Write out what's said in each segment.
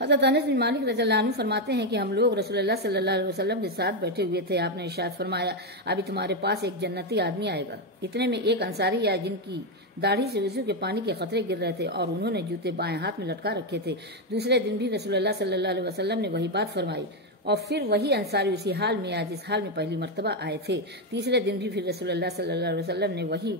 हज़रत अनस बिन मालिक रजल्लाहु फरमाते हैं कि हम लोग रसोल्ला वसल्लम के साथ बैठे हुए थे। आपने इरशाद फरमाया, अभी तुम्हारे पास एक जन्नती आदमी आएगा। इतने में एक अंसारी आया जिनकी दाढ़ी से वज़ू के पानी के खतरे गिर रहे थे और उन्होंने जूते बाएँ हाथ में लटका रखे थे। दूसरे दिन भी अलैहि वसल्लम ने वही बात फरमाई। और फिर वही अंसारी उसी हाल में आया जिस हाल में पहली मरतबा आए थे। तीसरे दिन भी फिर रसूलुल्लाह सल्लल्लाहु अलैहि वसल्लम ने वही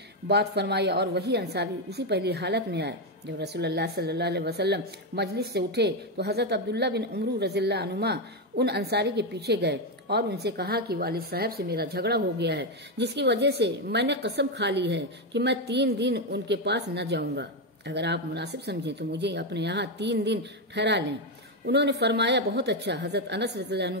बात फरमाई और वही अंसारी उसी पहली हालत में आए। जब रसूलुल्लाह सल्लल्लाहु अलैहि वसल्लम मजलिस से उठे तो हज़रत अब्दुल्ला बिन उमरू रजिल्ला अनुमा उन अंसारी के पीछे गए और उनसे कहा कि वालिद साहब से मेरा झगड़ा हो गया है, जिसकी वजह से मैंने कसम खा ली है कि मैं तीन दिन उनके पास न जाऊँगा। अगर आप मुनासिब समझें तो मुझे अपने यहाँ तीन दिन ठहरा लें। उन्होंने फरमाया, बहुत अच्छा हज़रत अनस रजील्ला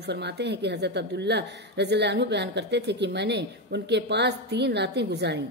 फरमाते हैं कि हज़रत अब्दुल्ला रजील्ला बयान करते थे कि मैंने उनके पास तीन रातें गुजारी।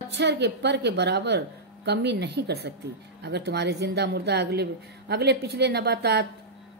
मच्छर के पर के बराबर कमी नहीं कर सकती। अगर तुम्हारे ज़िंदा मुर्दा अगले अगले पिछले नबातात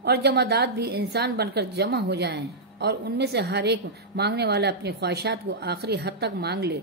और जमादात भी इंसान बनकर जमा हो जाएँ और उनमें से हर एक मांगने वाला अपनी ख्वाहिशात को आखिरी हद तक मांग ले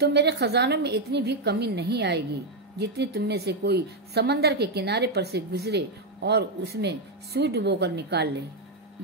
तो मेरे खजानों में इतनी भी कमी नहीं आएगी। जितनी तुम में से कोई समंदर के किनारे पर से गुजरे और उसमें सुई डुबोकर निकाल ले।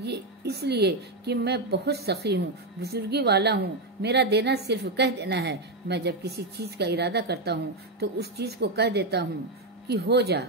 ये इसलिए कि मैं बहुत सखी हूँ, बुजुर्गी वाला हूँ। मेरा देना सिर्फ़ कह देना है। मैं जब किसी चीज़ का इरादा करता हूँ तो उस चीज़ को कह देता हूँ कि हो जा।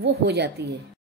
वो हो जाती है।